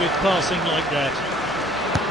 with passing like that.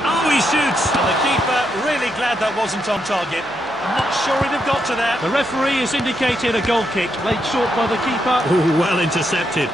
Oh, he shoots! And the keeper really glad that wasn't on target. I'm not sure he'd have got to that. The referee has indicated a goal kick, played short by the keeper. Oh, well intercepted.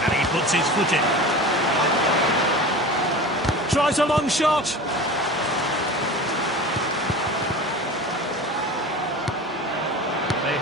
And he puts his foot in. Tries a long shot.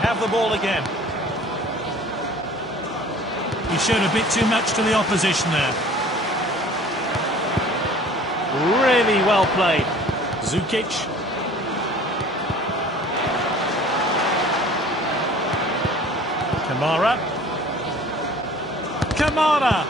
Have the ball again. He showed a bit too much to the opposition there. Really well played. Zukic. Kamara. Kamara.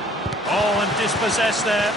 Oh, and dispossessed there.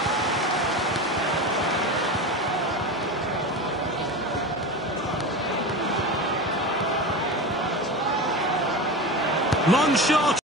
Long shot.